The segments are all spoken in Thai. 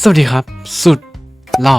สวัสดีครับ สุดหล่อ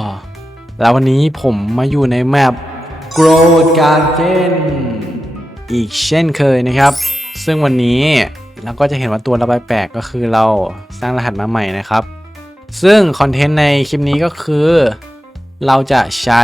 แล้ววันนี้ผมมาอยู่ในแมป Growth Garden อีกเช่นเคยนะครับ ซึ่งวันนี้เราก็จะเห็นว่าตัวระบายแปลกก็คือเราสร้างรหัสมาใหม่นะครับ ซึ่งคอนเทนต์ในคลิปนี้ก็คือ เราจะใช้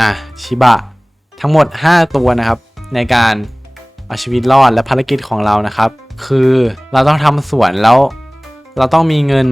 อะ ชิบะ ทั้งหมด 5 ตัวนะครับ ในการเอาชีวิตรอดและภารกิจของเรานะครับ คือเราต้องทำสวนแล้ว เราต้องมีเงิน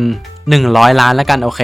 100 ล้านแล้วกันโอเค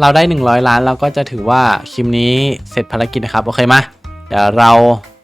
เราได้ 100 ล้านเราก็จะถือว่าคลิปนี้เสร็จภารกิจนะครับโอเคมาเดี๋ยวเรา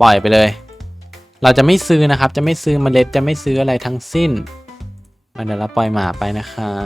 ปล่อยไปเลย เราจะไม่ซื้อนะครับ จะไม่ซื้อมเมล็ดจะไม่ซื้ออะไรทั้งสิ้น เดี๋ยวเราปล่อยหมาไปนะครั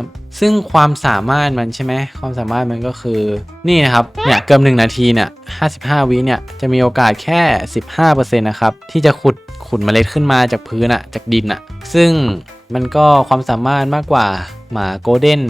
บ ซึ่งความสามารถมันใช่ไหมความสามารถมันก็คือนี่นะครับเนี่ยเกินหนึ่งนาทีเนี่ย55วิเนี่ยจะมีโอกาสแค่15%นต์นะครับที่จะขุดขุดเมล็ดขึ้นมาจากพื้นอะจากดินอะซึ่งมันก็ความสามารถมากกว่าหมาโกลเด้น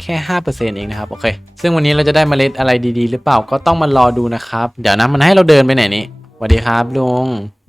แค่ 5%เองนะครับ โอเค ซึ่งวันนี้เราจะได้เมล็ดอะไรดีๆ หรือเปล่าก็ต้องมารอดูนะครับ เดี๋ยวนะมันให้เราเดินไปไหนนี่สวัสดีครับลุง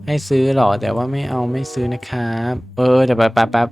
ให้ซื้อหรอแต่ว่าไม่เอาไม่ซื้อนะครับ เออเดี๋ยวแป๊บแป๊บแป๊บ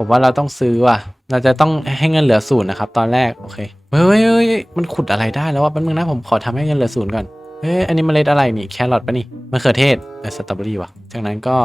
ผมว่าเราต้องซื้อว่ะ เราจะต้องให้เงินเหลือศูนย์นะครับ ตอนแรก โอเค เฮ้ยเฮ้ยมันขุดอะไรได้แล้ววะแป๊บนึงนะผมขอทำให้เงินเหลือศูนย์ก่อน เฮ้ย อันนี้เมล็ดอะไรนี่ แครอทปะนี่มะเขือเทศเอสตรอเบอรี่วะจากนั้นก็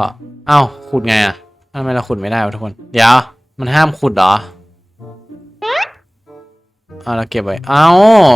เอ้า ขุดไงอะทำไมเราขุดไม่ได้วะทุกคน เดี๋ยว มันห้ามขุดเหรอเอาเราเก็บไว้ เอา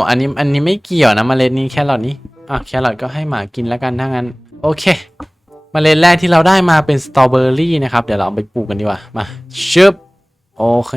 อันนี้ อันนี้ไม่เกี่ยวนะเมล็ดนี้แครอทนี้อะแครอทก็ให้หมากินแล้วกันถ้างั้น โอเค เมล็ดแรกที่เราได้มาเป็นสตรอเบอรี่นะครับ เดี๋ยวเราเอาไปปลูกกันดีกว่า มาชึบโอเค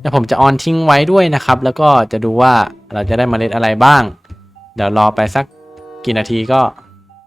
เดี๋ยวผมจะออนทิ้งไว้ด้วยนะครับ แล้วก็จะดูว่าเราจะได้เมล็ดอะไรบ้าง เดี๋ยวรอไปสักกี่นาทีก็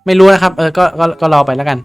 ไม่รู้นะครับ เออก็ก็ก็รอไปแล้วกัน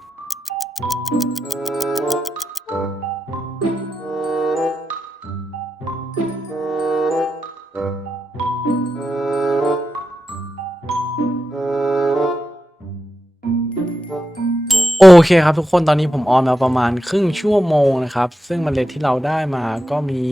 โอเคครับทุกคนตอนนี้ผมออนมาประมาณครึ่งชั่วโมงนะครับ ซึ่งเมล็ดที่เราได้มาก็มี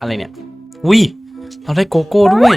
อะไรเนี่ยวิเราได้โกโก้ด้วย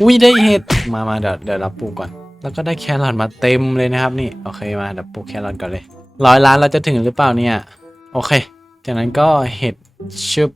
อุ้ยได้เห็ดมามาเดี๋ยวเดี๋ยวเราปลูกก่อน แล้วก็ได้แครอทมาเต็มเลยนะครับนี่โอเคมาเดี๋ยวปลูกแครอทก่อนเลยร้อยล้านเราจะถึงหรือเปล่าเนี่ยโอเค จากนั้นก็เห็ดชึบ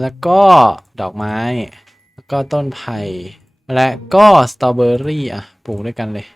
แล้วก็ดอกไม้ แล้วก็ต้นไผ่และก็สตรอเบอรี่อะปลูกด้วยกันเลย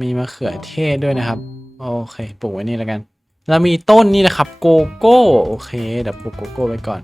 มีมะเขือเทศด้วยนะครับ โอเคปลูกไว้นี่แล้วกันแล้วมีต้นนี่นะครับโกโก้โอเคเดี๋ยวปลูกโกโก้ไว้ก่อน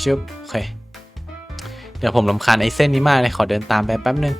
ชึบโอเค เดี๋ยวผมลำคาญไอ้เส้นนี้มากเลยขอเดินตามไปแป๊บนึง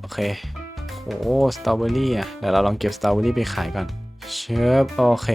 โอเคโอ้สตรอเบอรี่อะเดี๋ยวเราลองเก็บสตรอเบอรี่ไปขายก่อนชึบโอเค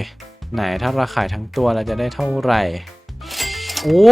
ไหนถ้าเราขายทั้งตัวเราจะได้เท่าไหร่โอ้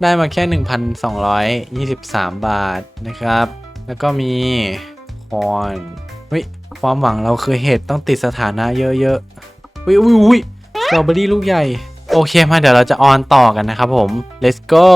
ได้มาแค่ 1,223 บาทนะครับ แล้วก็มีคอน เฮ้ยความหวังเราคือเห็ดต้องติดสถานะเยอะๆอุ้ยอุ้ยอุ้ยสตรอเบอรี่ลูกใหญ่ โอเคมาเดี๋ยวเราจะออนต่อกันนะครับผม let's go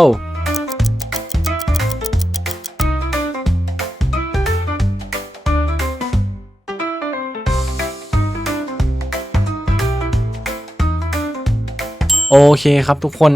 โอเคครับทุกคน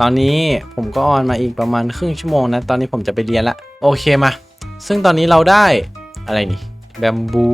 ตอนนี้ผมก็ออนมาอีกประมาณครึ่งชั่วโมงนะ ตอนนี้ผมจะไปเรียนละ โอเคมา ซึ่งตอนนี้เราได้อะไรนี่ แบมบู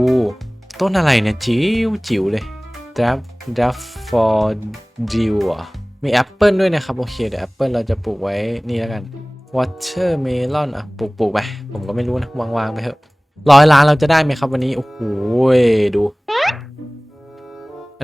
ต้นอะไรเนี่ย จิ๋วจิ๋วเลยดับดับฟอร์ดิวอะมีแอปเปิลด้วยนะครับ โอเค เดี๋ยวแอปเปิลเราจะปลูกไว้นี่แล้วกันวอเ t อร์เมลอนอะปลูกปลูกไป ผมก็ไม่รู้นะ วางวางไปเถอะร้อยล้านเราจะได้ไหมครับวันนี้ โอ้โหดู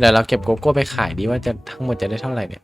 เดี๋ยวเราเก็บโกโก้ไปขายดีว่าจะทั้งหมดจะได้เท่าไหร่เนี่ย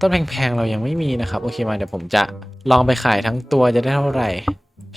ต้นแพงๆเรายังไม่มีนะครับ โอเคมาเดี๋ยวผมจะลองไปขายทั้งตัวจะได้เท่าไหร่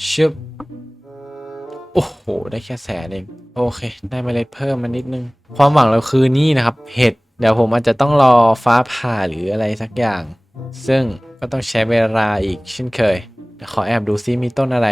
ชึบ โอ้โห ได้แค่แสนเอง โอเค ได้เมล็ดเพิ่มมานิดนึง ความหวังเราคือนี่นะครับ เห็ด เดี๋ยวผมอาจจะต้องรอฟ้าผ่าหรืออะไรสักอย่าง ซึ่งก็ต้องใช้เวลาอีกเช่นเคย ขอแอบดูซิมีต้นอะไร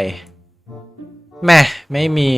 แม่ไม่มี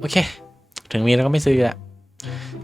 โอเค ถึงมีแล้วก็ไม่ซื้อละ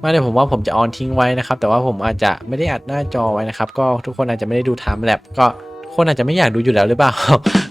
มาเดี๋ยวผมว่าผมจะออนทิ้งไว้นะครับ แต่ว่าผมอาจจะไม่ได้อัดหน้าจอไว้นะครับ ก็ทุกคนอาจจะไม่ได้ดูไทม์แลปก็ทุกคนอาจจะไม่อยากดูอยู่แล้วหรือเปล่า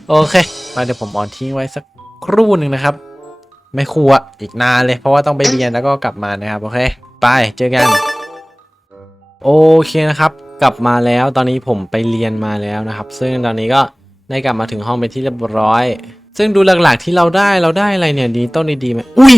โอเค มาเดี๋ยวผมออนทิ้งไว้สักครู่หนึ่งนะครับ ไม่ครูอะอีกนานเลย เพราะว่าต้องไปเรียนแล้วก็กลับมานะครับ โอเค ไปเจอกัน โอเคนะครับ กลับมาแล้วตอนนี้ผมไปเรียนมาแล้วนะครับ ซึ่งตอนนี้ก็ได้กลับมาถึงห้องเป็นที่เรียบร้อย ซึ่งดูหลักๆที่เราได้เราได้อะไรเนี่ยดีต้นดีๆไหมอุ้ย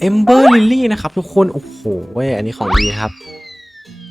เอมเบอร์ลิลลี่นะครับทุกคนโอ้โหเว้ยอันนี้ของดีครับ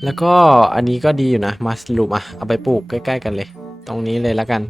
แล้วก็อันนี้ก็ดีอยู่นะมาสลูมอะเอาไปปลูกใกล้ ๆ กันเลย ตรงนี้เลยแล้วกัน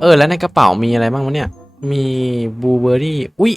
เออแล้วในกระเป๋ามีอะไรบ้างวะเนี่ย มีบลูเบอร์รี่อุ้ย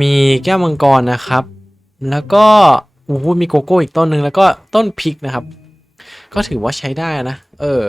มีแก้วมังกรนะครับ แล้วก็โอ้โหมีโกโก้อีกต้นหนึ่งแล้วก็ต้นพริกนะครับ ก็ถือว่าใช้ได้นะ เออ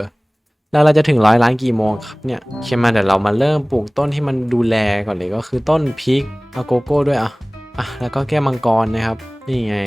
แล้วเราจะถึงร้อยล้านกี่โมงครับเนี่ยโอเคมาเดี๋ยวเรามาเริ่มปลูกต้นที่มันดูแลก่อนเลยก็คือต้นพริกเอาโกโก้ด้วยอะอะแล้วก็แก้วมังกรนะครับ นี่ไง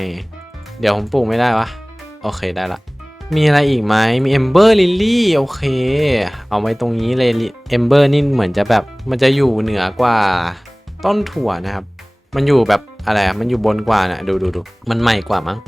เดี๋ยวผมปลูกไม่ได้วะโอเคได้ละ มีอะไรอีกไหมมีเอมเบอร์ลิลลี่โอเค เอาไว้ตรงนี้เลยเอมเบอร์นี่เหมือนจะแบบมันจะอยู่เหนือกว่าต้นถั่วนะครับ มันอยู่แบบอะไรมันอยู่บนกว่านะดูดูดูมันใหม่กว่ามั้ง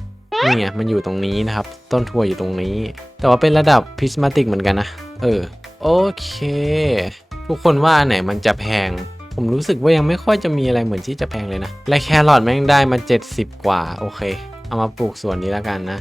นี่ไงมันอยู่ตรงนี้นะครับ ต้นถั่วอยู่ตรงนี้ แต่ว่าเป็นระดับพิสมาติกเหมือนกันนะเออโอเค ทุกคนว่าไหนมันจะแพง ผมรู้สึกว่ายังไม่ค่อยจะมีอะไรเหมือนที่จะแพงเลยนะและแครอทแม่งได้มา 70 กว่าโอเค เอามาปลูกส่วนนี้แล้วกันนะ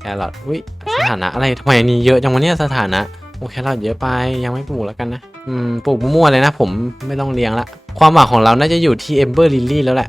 แครอทอุ้ยสถานะอะไรทำไมอันนี้เยอะจังวะเนี่ยสถานะโอแครอทเยอะไปยังไม่ปลูกแล้วกันนะอืมปลูกมั่วเลยนะผมไม่ต้องเลี้ยงละ ความหวังของเราน่าจะอยู่ที่เอมเบอร์ลิลลี่แล้วแหละ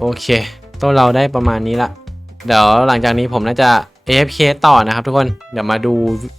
โอเคต้นเราได้ประมาณนี้ละเดี๋ยวหลังจากนี้ผมน่าจะ AFK ต่อนะครับทุกคนเดี๋ยวมาดู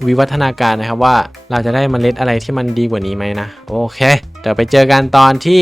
วิวัฒนาการนะครับว่าเราจะได้เมล็ดอะไรที่มันดีกว่านี้ไหมนะ โอเค เดี๋ยวไปเจอกันตอนที่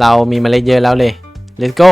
เรามีเมล็ดเยอะแล้วเลย let's go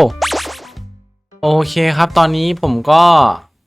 โอเคครับตอนนี้ผมก็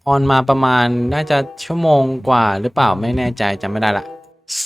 ออนมาประมาณน่าจะชั่วโมงกว่าหรือเปล่าไม่แน่ใจจำไม่ได้ละ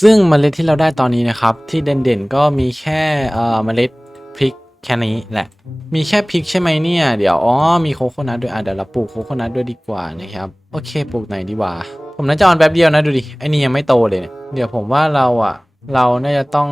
ซึ่งเมล็ดที่เราได้ตอนนี้นะครับ ที่เด่นๆก็มีแค่เอ่อเมล็ดพริกแค่นี้แหละ มีแค่พริกใช่ไหมเนี่ย เดี๋ยวอ๋อมีโคโคนัทด้วยอะเดี๋ยวเราปลูกโคโคนัทด้วยดีกว่านะครับ โอเคปลูกไหนดีวะผมน่าจะออนแป๊บเดียวนะดูดิไอ้นี่ยังไม่โตเลยเนี่ยเดี๋ยวผมว่าเราอะ เราน่าจะต้อง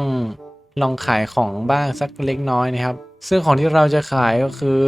ลองขายของบ้างสักเล็กน้อยนะครับ ซึ่งของที่เราจะขายก็คือ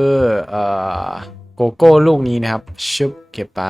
เอ่อ โกโก้ลูกนี้นะครับชุบเก็บไป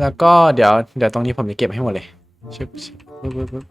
แล้วก็เดี๋ยวเดี๋ยวตรงนี้ผมจะเก็บให้หมดเลยชุบชุบบปึ๊บปึ๊บ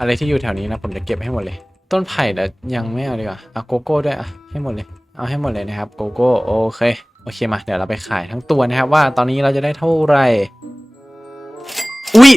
อะไรที่อยู่แถวนี้นะผมจะเก็บให้หมดเลย ต้นไผ่เดี๋ยวยังไม่เอาดีกว่าเอาโกโก้ด้วยอะให้หมดเลย เอาให้หมดเลยนะครับโกโก้โอเคโอเคมาเดี๋ยวเราไปขายทั้งตัวนะครับว่าตอนนี้เราจะได้เท่าไหร่อุ้ย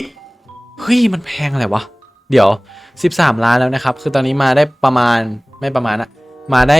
เฮ้ยมันแพงอะไรวะเดี๋ยว 13 ล้านแล้วนะครับ คือตอนนี้มาได้ประมาณไม่ประมาณอะ มาได้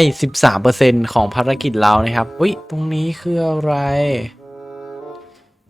13%ของภารกิจเรานะครับอุ้ยตรงนี้คืออะไร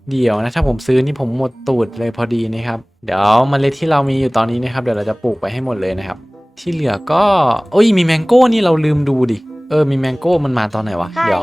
เดี๋ยวนะถ้าผมซื้อนี่ผมหมดตูดเลยพอดีนะครับ เดี๋ยวเมล็ดที่เรามีอยู่ตอนนี้นะครับ เดี๋ยวเราจะปลูกไปให้หมดเลยนะครับ ที่เหลือก็โอ้ยมีแมงโก้นี่เราลืมดูดิ เออมีแมงโก้มันมาตอนไหนวะ เดี๋ยว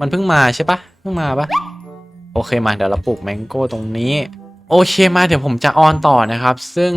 มันเพิ่งมาใช่ปะเพิ่งมาปะโอเคมาเดี๋ยวเราปลูกแมงโก้ตรงนี้ โอเคมาเดี๋ยวผมจะออนต่อนะครับ ซึ่ง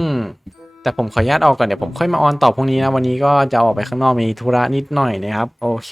แต่ผมขออนุญาตออกก่อนเดี๋ยวผมค่อยมาออนต่อพรุ่งนี้นะ วันนี้ก็จะออกไปข้างนอกมีธุระนิดหน่อยนะครับ โอเค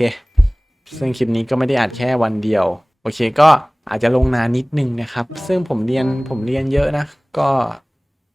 ซึ่งคลิปนี้ก็ไม่ได้อัดแค่วันเดียว โอเคก็อาจจะลงนานนิดนึงนะครับ ซึ่งผมเรียนผมเรียนเยอะนะ ก็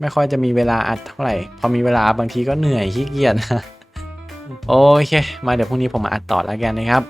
ไม่ค่อยจะมีเวลาอัดเท่าไหร่ พอมีเวลาบางทีก็เหนื่อยขี้เกียจโอเค มาเดี๋ยวพรุ่งนี้ผมมาอัดต่อแล้วกันนะครับ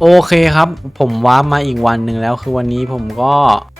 โอเคครับ ผมว้ามาอีกวันหนึ่งแล้วคือวันนี้ผมก็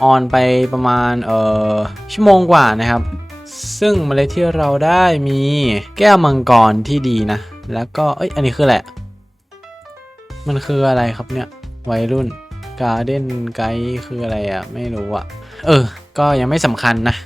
ออนไปประมาณเอ่อชั่วโมงกว่านะครับ ซึ่งเมล็ดที่เราได้มีแก้วมังกรที่ดีนะ แล้วก็เอ้ยอันนี้คืออะไรมันคืออะไรครับเนี่ยวัยรุ่นการ์เด้นไกด์คืออะไรอะ่ะ ไม่รู้อะ่ะ เออ ก็ยังไม่สำคัญนะ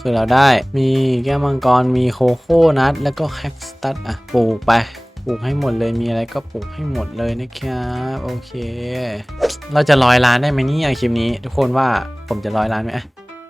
คือเราได้มีแก้วมังกรมีโคโค่นัทแล้วก็แคคตัสอะปลูกไปปลูกให้หมดเลยมีอะไรก็ปลูกให้หมดเลยนะครับโอเค เราจะร้อยล้านได้ไหมเนี่ยคลิปนี้ ทุกคนว่าผมจะร้อยล้านไหม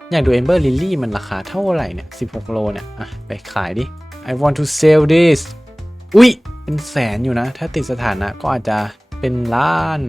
อะอยากดู Ember Lily มันราคาเท่าไหร่เนี่ย 16 โลเนี่ย อะ ไปขายดิ I want to sell this อุ้ย เป็นแสนอยู่นะ ถ้าติดสถานะก็อาจจะเป็นล้าน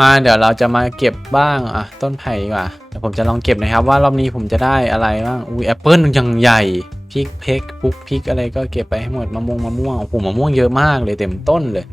มาเดี๋ยวเราจะมาเก็บบ้างอะ ต้นไผ่ดีกว่า เดี๋ยวผมจะลองเก็บนะครับ ว่ารอบนี้ผมจะได้อะไรบ้าง อุ้ยแอปเปิลยังใหญ่พริกเพกปุ๊กพริกอะไรก็เก็บไปให้หมด มะม่วงมะม่วงโอ้โหมะม่วงเยอะมากเลยเต็มต้นเลย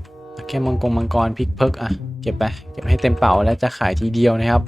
แค่มังกรมังกรพริกเพิกอะ เก็บไป เก็บให้เต็มเป๋าแล้วจะขายทีเดียวนะครับ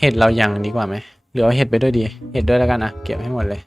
เห็ดเรายังดีกว่าไหมหรือเอาเห็ดไปด้วยดี เห็ดด้วยแล้วกันอะเก็บให้หมดเลย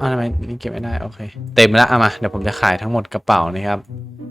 อ้าวทำไมนี่เก็บไม่ได้โอเค เต็มแล้วเอามาเดี๋ยวผมจะขายทั้งหมดกระเป๋านะครับ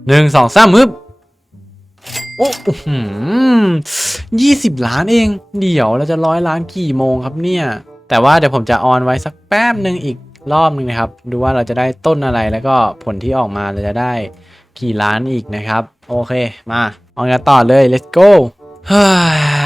หนึ่งสองสามมึบโอ้โหยี่สิบล้านเอง เดี๋ยวเราจะร้อยล้านกี่โมงครับเนี่ย แต่ว่าเดี๋ยวผมจะออนไว้สักแป๊บหนึ่งอีกรอบหนึ่งนะครับ ดูว่าเราจะได้ต้นอะไรแล้วก็ผลที่ออกมาเราจะได้กี่ล้านอีกนะครับ โอเคมาออนกันต่อเลย let's go เฮ้ย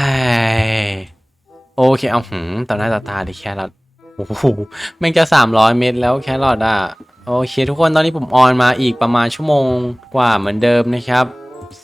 โอเคเอาหืมต่อหน้าต่อตาดิแครอทโอ้โหแม่งจะ300เมตรแล้วแครอทอะโอเคทุกคนตอนนี้ผมออนมาอีกประมาณชั่วโมงกว่าเหมือนเดิมนะครับ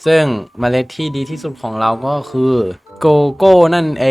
ซึ่งเมล็ดที่ดีที่สุดของเราก็คือโกโก้นั่นเอ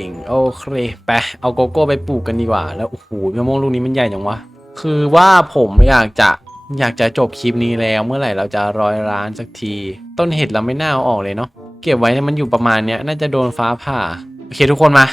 งโอเคไปเอาโกโก้ไปปลูกกันดีกว่า แล้วโอ้โหมะม่วงลูกนี้มันใหญ่จังวะคือว่าผมอยากจะอยากจะจบคลิปนี้แล้วเมื่อไหร่เราจะร้อยล้านสักที ต้นเห็ดเราไม่น่าเอาออกเลยเนาะเก็บไว้มันอยู่ประมาณเนี้ยน่าจะโดนฟ้าผ่าโอเคทุกคนมา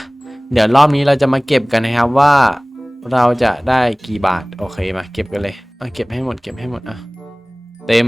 เดี๋ยวรอบนี้เราจะมาเก็บกันนะครับว่าเราจะได้กี่บาท โอเคมาเก็บกันเลยเอาเก็บให้หมดเก็บให้หมดอะเต็ม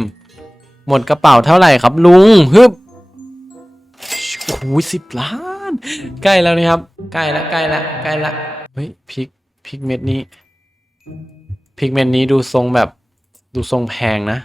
หมดกระเป๋าเท่าไหร่ครับ ลุงฮึบโอ้โหสิบล้าน ใกล้แล้วนะครับ ใกล้ละใกล้ละใกล้ละเฮ้ยพริกพริกเม็ดนี้พริกเม็ดนี้ดูทรงแบบดูทรงแพงนะ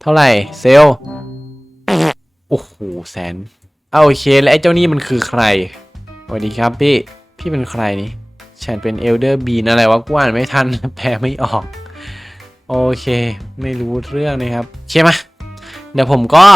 เท่าไหร่เซลลโอ้โหแสนเอาโอเค แล้วไอ้เจ้านี่มันคือใครสวัสดีครับพี่ พี่เป็นใครนี่ฉันเป็นเอลเดอร์บีนอะไรวะกูอ่านไม่ทัน แปลไม่ออก โอเค ไม่รู้เรื่องนะครับโอเคมเดี๋ยวผมก็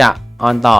จะออนต่อ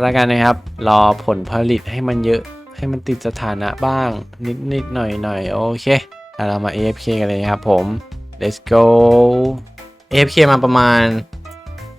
แล้วกันนะครับ รอผลผลิตให้มันเยอะให้มันติดสถานะบ้าง นิดนิดหน่อยหน่อยโอเคแล้วเรามา AFK กันเลยครับผม let's go AFK มาประมาณ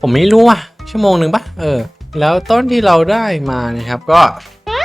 ผมไม่รู้อะชั่วโมงหนึ่งปะเออ แล้วต้นที่เราได้มานะครับก็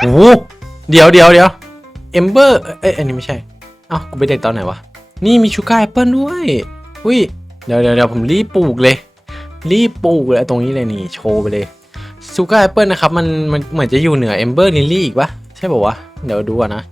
โอ้โหเดี๋ยวเดี๋ยวเดี๋ยว เอมเบอร์เอ้ยอันนี้ไม่ใช่เอ้ากูไปเด็ดตอนไหนวะ นี่มีชูการ์แอปเปิลด้วยอุ้ยเดี๋ยวเดี๋ยวเดี๋ยวผมรีบปลูกเลย รีบปลูกเลยตรงนี้เลยนี่โชว์ไปเลยชูการ์แอปเปิลนะครับมันมันเหมือนจะอยู่เหนือเอมเบอร์ลิลลี่อีกปะใช่ป่าวะเดี๋ยวดูก่อนนะ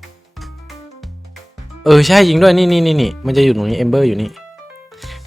เออใช่จริงด้วยนี่นี่นี่นี่มันจะอยู่ตรงนี้เอมเบอร์อยู่นี่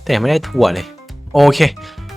แต่ไม่ได้ถั่วเลย โอเค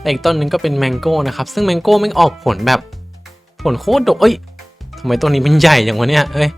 อีกต้นหนึงก็เป็นแมงโก้นะครับ ซึ่งแมงโก้มันออกผลแบบผลโคตรดกเอ้ยทำไมต้นนี้มันใหญ่อย่างวะเนี่ยเอ้ย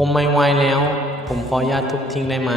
ผมไม่ไหวแล้ว ผมขอญาตทุบทิ้งได้ไหม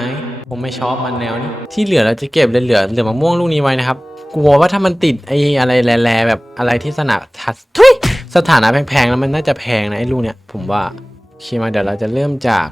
ผมไม่ชอบมันแล้วนี่ ที่เหลือเราจะเก็บเหลือเหลือเหลือมะม่วงลูกนี้ไว้นะครับ กลัวว่าถ้ามันติดไอ้อะไรแร่ๆแบบอะไรที่สนาทัดทุยสถานะแพงๆแล้วมันน่าจะแพงนะไอ้ลูกเนี่ยผมว่าโอเคมาเดี๋ยวเราจะเริ่มจาก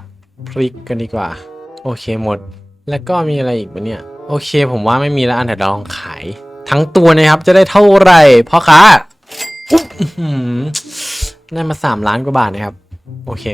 พริกกันดีกว่า โอเคหมด แล้วก็มีอะไรอีกปะเนี่ย โอเค ผมว่าไม่มีแล้วอันเดี๋ยวลองขาย ทั้งตัวนะครับจะได้เท่าไหร่พ่อค้าได้มาสามล้านกว่าบาทนะครับ โอเค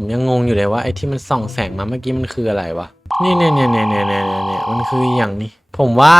ผมยังงงอยู่เลยว่าไอ้ที่มันส่องแสงมาเมื่อกี้มันคืออะไรวะนี่เนี่ยเนี่ยเนี่ยเนี่ยเนี่ยเนี่ยมันคืออย่างนี้ ผมว่า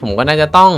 ผมก็น่าจะต้อง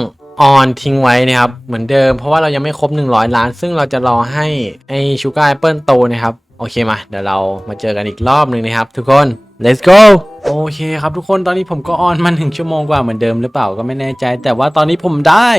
ออนทิ้งไว้นะครับ เหมือนเดิมเพราะว่าเรายังไม่ครบ 100 ล้าน ซึ่งเราจะรอให้ไอ้ชูการ์แอปเปิลโตนะครับโอเคมาเดี๋ยวเรามาเจอกันอีกรอบหนึ่งนะครับ ทุกคน let's go โอเคครับทุกคนตอนนี้ผมก็ออนมาหนึ่งชั่วโมงกว่าเหมือนเดิมหรือเปล่าก็ไม่แน่ใจ แต่ว่าตอนนี้ผมได้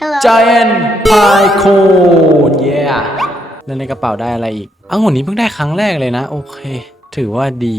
Hello. Giant Pie Cone yeah แล้วในกระเป๋าได้อะไรอีก อังุ่นนี้เพิ่งได้ครั้งแรกเลยนะ โอเค ถือว่าดี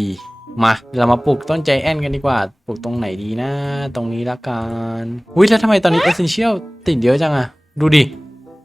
มาเรามาปลูกต้นใจแอนกันดีกว่า ปลูกตรงไหนดีนะ ตรงนี้ละกันอุ้ยแล้วทำไมตอนนี้ Essential ติดเยอะจังอะดูดิ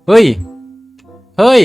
เฮ้ย เฮ้ย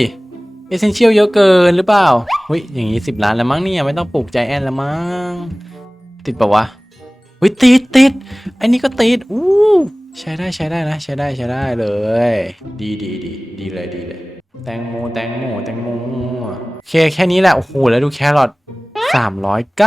Essential เยอะเกินหรือเปล่าอุ้ยอย่างนี้สิบล้านแล้วมั้งเนี่ยไม่ต้องปลูกใจแอนแล้วมั้งติดปะวะอุ้ยติดติดอันนี้ก็ติดอู้ใช้ได้ใช้ได้นะ ใช้ได้ใช้ได้เลย ดีดีดีดีเลยดีเลย แตงโมแตงโมแตงโมโอเคแค่นี้แหละ โอ้โห แล้วดูแครอท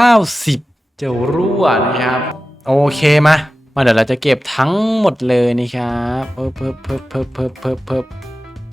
390 จะรั่วนะครับ โอเคมา มาเดี๋ยวเราจะเก็บทั้งหมดเลยนะครับเพิ่มเพิ่มเพิ่มเพิ่มเพิ่มเพิ่มเพิ่ม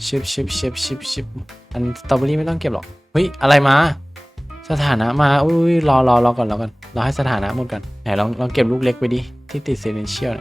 ชิบชิบชิบชิบชิบอันสตรอเบอรี่ไม่ต้องเก็บหรอกเฮ้ยอะไรมา สถานะมาอุ้ยรอรอรอก่อนรอก่อนรอให้สถานะหมดก่อนไหนลองลองเก็บลูกเล็กไปดิที่ติดเซเลนเชียล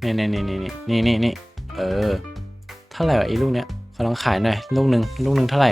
เนี่ยนี่นี่นี่นี่นี่นี่นี่เออ เท่าไหร่วะไอ้ลูกเนี้ยขอลองขายหน่อยลูกหนึ่งลูกหนึ่งเท่าไหร่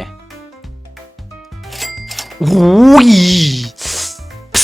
โอ้ย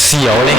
เสียวเลย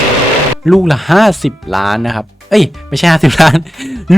ลูกละห้าสิบล้านนะครับ เอ้ย ไม่ใช่ห้าสิบล้าน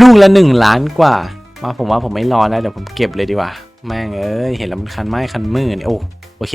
ลูกละหนึ่งล้านกว่า มาผมว่าผมไม่รอแล้วเดี๋ยวผมเก็บเลยดีกว่า แม่งเอ้ย เห็นแล้วมันคันไม้คันมือเนี่ยโอ้โอเค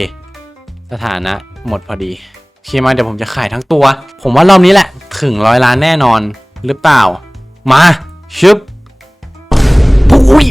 สถานะหมดพอดีโอเคมาเดี๋ยวผมจะขายทั้งตัว ผมว่ารอบนี้แหละ ถึงร้อยล้านแน่นอนหรือเปล่า มาชึบอุ้ย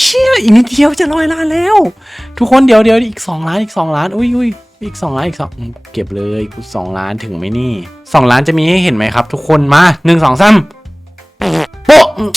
เชี่ยอีกนิดเดียวจะร้อยล้านแล้ว ทุกคนเดี๋ยวเดี๋ยวอีกสองล้านอีกสองล้านอุ้ยอุ้ยอีกสองล้านอีกสองเก็บเลยกูสองล้านถึงไหมนี่สองล้านจะมีให้เห็นไหมครับ ทุกคนมาหนึ่งสองสามโป๊ะอืม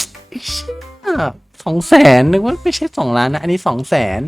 เชี่ยสองแสนนึกว่าไม่ใช่สองล้านนะ อันนี้สองแสน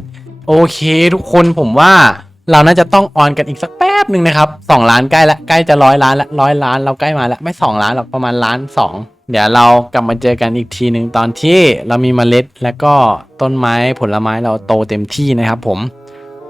โอเค ทุกคนผมว่าเราน่าจะต้องออนกันอีกสักแป๊บหนึ่งนะครับสองล้านใกล้ละใกล้จะร้อยล้านละร้อยล้านเราใกล้มาล้วไม่สองล้านหรอกประมาณล้านสอง เดี๋ยวเรากลับมาเจอกันอีกทีหนึ่งตอนที่เรามีเมล็ด แล้วก็ต้นไม้ผลไม้เราโตเต็มที่นะครับผม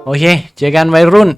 โอเค เจอกันวัยรุ่น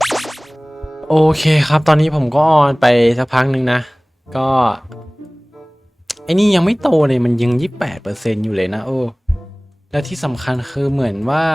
โอเคครับ ตอนนี้ผมก็ออนไปสักพักหนึ่งนะ ก็ไอ้นี่ยังไม่โตเลยมันยังยี่แปดเปอร์เซ็นอยู่เลยนะโอ้แล้วที่สำคัญคือเหมือนว่า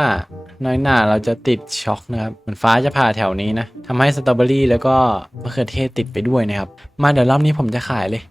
น้อยหน่าเราจะติดช็อกนะครับเหมือนฟ้าจะผ่าแถวนี้นะทำให้สตรอเบอรี่แล้วก็มะเขือเทศติดไปด้วยนะครับ มาเดี๋ยวรอบนี้ผมจะขายเลย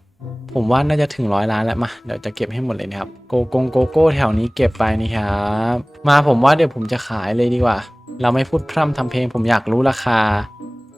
ผมว่าน่าจะถึงร้อยล้านแล้วมาเดี๋ยวจะเก็บให้หมดเลยนะครับโกโกงโกโก้แถวนี้เก็บไปนี่ครับ มาผมว่าเดี๋ยวผมจะขายเลยดีกว่า เราไม่พูดพร่ำทำเพลง ผมอยากรู้ราคา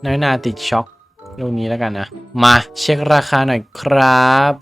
น้อยนาติดช็อกลูกนี้แล้วกันนะ มาเช็คราคาหน่อยครับ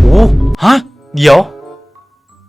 โอ้ฮะ เดี๋ยว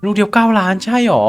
ลูกเดียวเก้าล้านใช่หรอ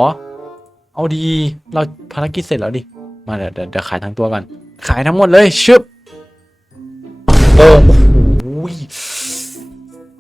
เอาดี เราภารกิจเสร็จแล้วดิ มาเดี๋ยวเดี๋ยวขายทั้งตัวก่อน ขายทั้งหมดเลยชึบโอ้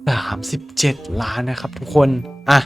สามสิบเจ็ดล้านนะครับทุกคน อะ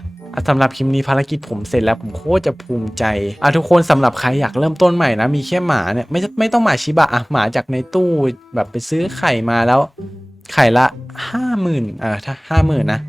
สำหรับคลิปนี้ภารกิจผมเสร็จแล้วผมโคตรจะภูมิใจอะทุกคนสำหรับใครอยากเริ่มต้นใหม่นะ มีแค่หมาเนี่ยไม่ไม่ต้องหมาชิบะอะหมาจากในตู้แบบไปซื้อไข่มาแล้ว ไข่ละห้าหมื่นอ่าถ้าห้าหมื่นนะ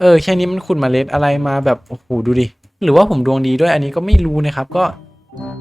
เออแค่นี้มันขุดเมล็ดอะไรมาแบบโอ้โหดูดิ หรือว่าผมดวงดีด้วยอันนี้ก็ไม่รู้นะครับก็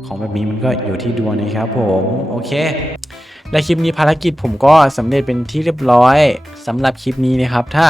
ของแบบนี้มันก็อยู่ที่ดวงนะครับผม โอเค และคลิปนี้ภารกิจผมก็สำเร็จเป็นที่เรียบร้อยสำหรับคลิปนี้นะครับ ถ้า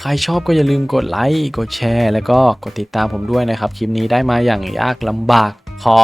ใครชอบก็อย่าลืมกดไลค์กดแชร์ แล้วก็กดติดตามผมด้วยนะครับคลิปนี้ได้มาอย่างยากลำบาก ขอ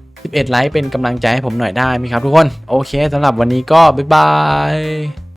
11 ไลค์เป็นกำลังใจให้ผมหน่อยได้ไหมครับทุกคน โอเคสำหรับวันนี้ก็บ๊ายบาย